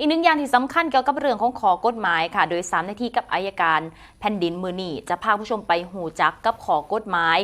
อีกหนึ่งอย่างที่สำคัญเกี่ยวกับเรื่องของขอกฎหมายค่ะ โดย3นาทีกับอายการแผ่นดินมือนี่จะพาผู้ชมไปหูจักกับขอกฎหมาย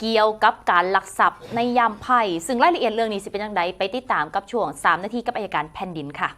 เกี่ยวกับการลักทรัพย์ในยามไพ่ซึ่งรายละเอียดเรื่องนี้สิเป็นยังไงไปติดตามกับช่วง 3 นาทีกับอายการแผ่นดินค่ะ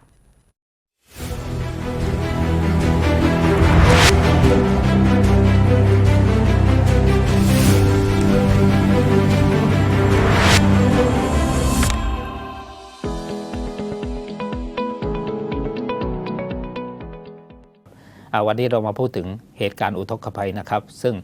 วันนี้เรามาพูดถึงเหตุการณ์อุทกภัยนะครับ ซึ่ง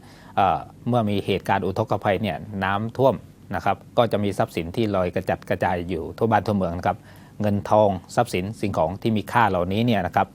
เมื่อมีเหตุการณ์อุทกภัยเนี่ยน้ำท่วมนะครับ ก็จะมีทรัพย์สินที่ลอยกระจัดกระจายอยู่ทั่วบ้านทั่วเมืองนะครับ เงินทองทรัพย์สินสิ่งของที่มีค่าเหล่านี้เนี่ยนะครับ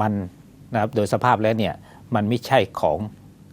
มันนะครับโดยสภาพแล้วเนี่ยมันไม่ใช่ของ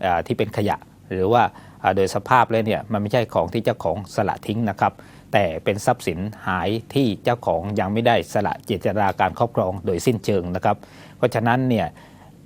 อที่เป็นขยะ หรือว่าอ่าโดยสภาพแล้วเนี่ยมันไม่ใช่ของที่เจ้าของสละทิ้งนะครับ แต่เป็นทรัพย์สินหายที่เจ้าของยังไม่ได้สละเจตนาการครอบครองโดยสิ้นเชิงนะครับ เพราะฉะนั้นเนี่ย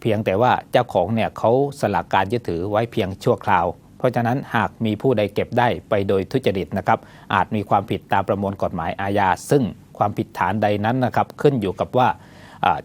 เพียงแต่ว่าเจ้าของเนี่ยเขาสละการยึดถือไว้เพียงชั่วคราว เพราะฉะนั้นหากมีผู้ใดเก็บได้ไปโดยทุจริตนะครับ อาจมีความผิดตามประมวลกฎหมายอาญาซึ่งความผิดฐานใดนั้นนะครับ ขึ้นอยู่กับว่า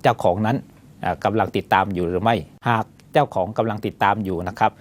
เจ้าของนั้นอ่ากำลังติดตามอยู่หรือไม่ หากเจ้าของกำลังติดตามอยู่นะครับ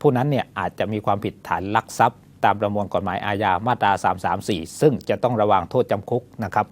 ผู้นั้นเนี่ยอาจจะมีความผิดฐานลักทรัพย์ตามประมวลกฎหมายอาญามาตรา 334 ซึ่งจะต้องระวังโทษจำคุกนะครับ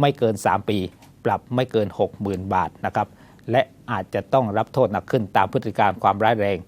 ไม่เกิน 3 ปี ปรับไม่เกิน 60,000 บาทนะครับ และอาจจะต้องรับโทษหนักขึ้นตามพฤติการความร้ายแรง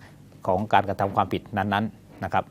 ของการกระทำความผิดนั้นๆนะครับ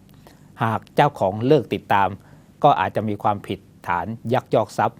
หากเจ้าของเลิกติดตาม ก็อาจจะมีความผิดฐานยักยอกทรัพย์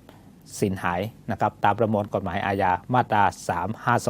สินหายนะครับตามประมวลกฎหมายอาญามาตรา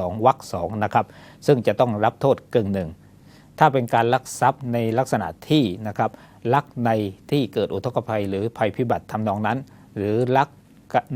352 วรรค2นะครับซึ่งจะต้องรับโทษกึ่งหนึ่งถ้าเป็นการลักทรัพย์ในลักษณะที่นะครับลักในที่เกิดอุทกภัยหรือภัยพิบัติทำนองนั้น หรือลัก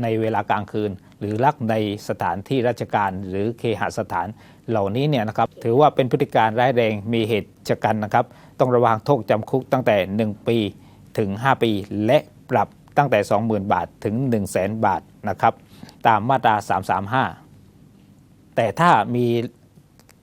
ในเวลากลางคืน หรือลักในสถานที่ราชการหรือเคหสถานเหล่านี้เนี่ยนะครับถือว่าเป็นพฤติการร้ายแรงมีเหตุชะกันนะครับ ต้องระวังโทษจำคุกตั้งแต่ 1 ปีถึง 5 ปี และปรับตั้งแต่ 20,000 บาทถึง 1 0 0 0 0 0 บาทนะครับตามมาตรา 335 แต่ถ้ามี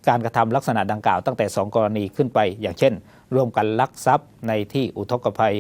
การกระทำลักษณะดังกล่าวตั้งแต่ 2 กรณีขึ้นไป อย่างเช่น ร่วมกันลักทรัพย์ในที่อุทกภัย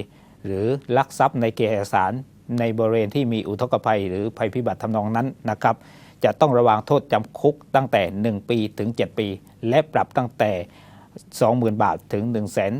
หรือลักทรัพย์ในเกหสาร ในบริเวณที่มีอุทกภัย หรือภัยพิบัติทำนองนั้นนะครับ จะต้องระวังโทษจำคุกตั้งแต่ 1 ปีถึง 7 ปี และปรับตั้งแต่ 20,000 บาทถึง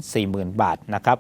140,000 บาทนะครับ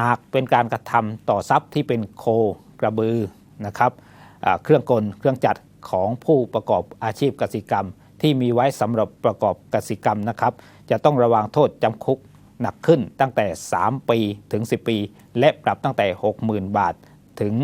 หากเป็นการกระทำต่อทรัพย์ที่เป็นโคกระบือนะครับเครื่องกลเครื่องจักรของผู้ประกอบอาชีพกสิกรรม ที่มีไว้สำหรับประกอบกสิกรรมนะครับ จะต้องระวังโทษจำคุกหนักขึ้นตั้งแต่ 3 ปีถึง 10 ปี และปรับตั้งแต่ 60,000 บาท ถึง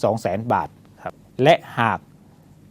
200,000 บาทครับและหาก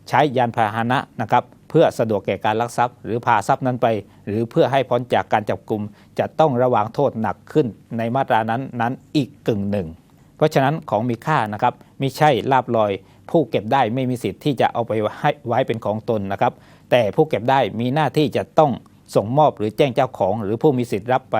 ใช้ยานพาหนะนะครับเพื่อสะดวกแก่การลักทรัพย์ หรือพาทรัพย์นั้นไป หรือเพื่อให้พ้นจากการจับกลุ่มจะต้องระวังโทษหนักขึ้นในมาตรานั้นนั้นอีกกึ่งหนึ่ง เพราะฉะนั้นของมีค่านะครับไม่ใช่ลาบลอย ผู้เก็บได้ไม่มีสิทธิ์ที่จะเอาไปให้ไว้เป็นของตนนะครับ แต่ผู้เก็บได้มีหน้าที่จะต้องส่งมอบหรือแจ้งเจ้าของ หรือผู้มีสิทธิ์รับไป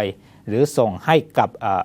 หรือส่งให้กับเอ่อ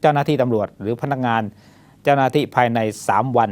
เจ้าหน้าที่ตำรวจ หรือพนักงานเจ้าหน้าที่ภายใน 3 วัน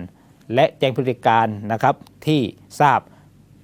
และแจ้งพฤติการนะครับที่ทราบ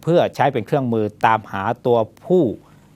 เพื่อใช้เป็นเครื่องมือตามหาตัวผู้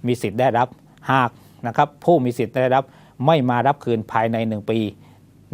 มีสิทธิ์ได้รับ หากนะครับผู้มีสิทธิ์ได้รับไม่มารับคืนภายใน 1 ปี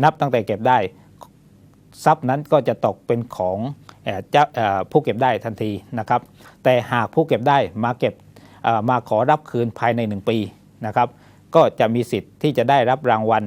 นับตั้งแต่เก็บได้ ทรัพย์นั้นก็จะตกเป็นของเจ้าผู้เก็บได้ทันทีนะครับ แต่หากผู้เก็บได้มาเก็บมาขอรับคืนภายใน 1 ปีนะครับ ก็จะมีสิทธิ์ที่จะได้รับรางวัล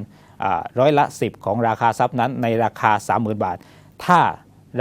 ร้อยละ 10 ของราคาทรัพย์นั้นในราคา 30,000 บาท ถ้า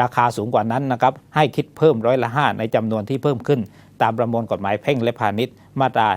ราคาสูงกว่านั้นนะครับให้คิดเพิ่มร้อยละ 5 ในจำนวนที่เพิ่มขึ้น ตามประมวลกฎหมายเพ่งและพาณิชย์มาตรา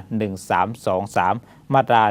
1323 มาตรา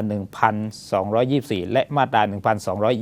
1224 และมาตรา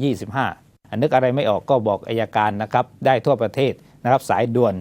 1225 อันนึกอะไรไม่ออกก็บอกอายการนะครับได้ทั่วประเทศนะครับสายด่วน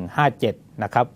1157 นะครับ